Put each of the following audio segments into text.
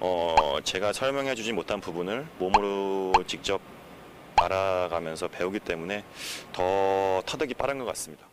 어, 제가 설명해 주지 못한 부분을 몸으로 직접 알아가면서 배우기 때문에 더 터득이 빠른 것 같습니다.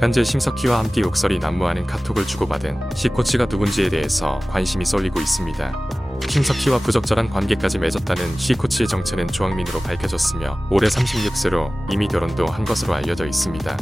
현재 심석희와 함께 욕설이 난무하는 카톡을 주고받은 시 코치가 누군지에 대해서 관심이 쏠리고 있습니다. 심석희와 부적절한 관계까지 맺었다는 시 코치의 정체는 조항민으로 밝혀졌으며 올해 36세로 이미 결혼도 한 것으로 알려져 있습니다.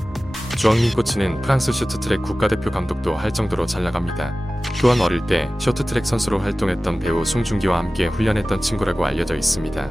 조항민 코치는 프랑스 쇼트트랙 국가대표 감독도 할 정도로 잘 나갑니다. 또한 어릴 때 쇼트트랙 선수로 활동했던 배우 송중기와 함께 훈련했던 친구라고 알려져 있습니다.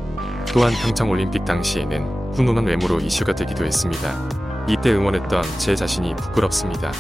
또한 평창 올림픽 당시에는 훈훈한 외모로 이슈가 되기도 했습니다. 이때 응원했던 제 자신이 부끄럽습니다.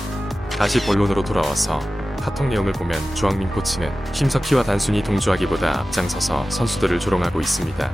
다시 본론으로 돌아와서 카톡 내용을 보면 주황민 코치는 심석희와 단순히 동조하기보다 앞장서서 선수들을 조롱하고 있습니다.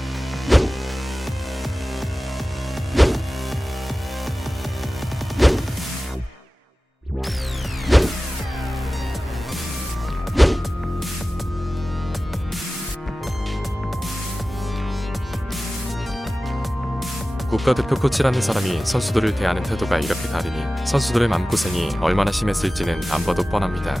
국가대표 코치라는 사람이 선수들을 대하는 태도가 이렇게 다르니 선수들의 맘고생이 얼마나 심했을지는 안 봐도 뻔합니다.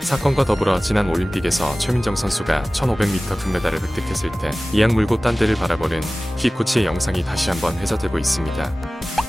사건과 더불어 지난 올림픽에서 최민정 선수가 1500m 금메달을 획득했을 때 이악 물고 딴 데를 바라보는 키 코치의 영상이 다시 한번 회자되고 있습니다.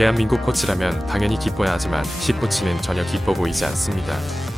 대한민국 코치라면 당연히 기뻐야 하지만 시 코치는 전혀 기뻐 보이지 않습니다.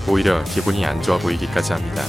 오히려 기분이 안 좋아 보이기까지 합니다.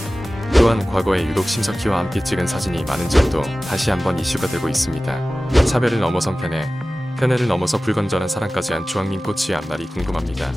또한 과거에 유독 심석희와 함께 찍은 사진이 많은 점도 다시 한번 이슈가 되고 있습니다. 차별을 넘어선 편애, 편애를 넘어서 불건전한 사랑까지 한 주황민 코치의 앞날이 궁금합니다.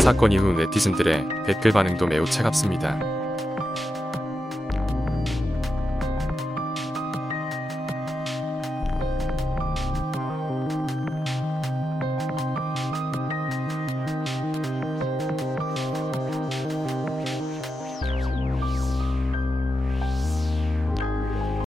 사건 이후 네티즌들의 댓글 반응도 매우 차갑습니다.